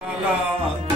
哈喽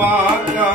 बाका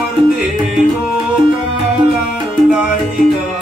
मरते हो काला रुलाएगा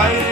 I.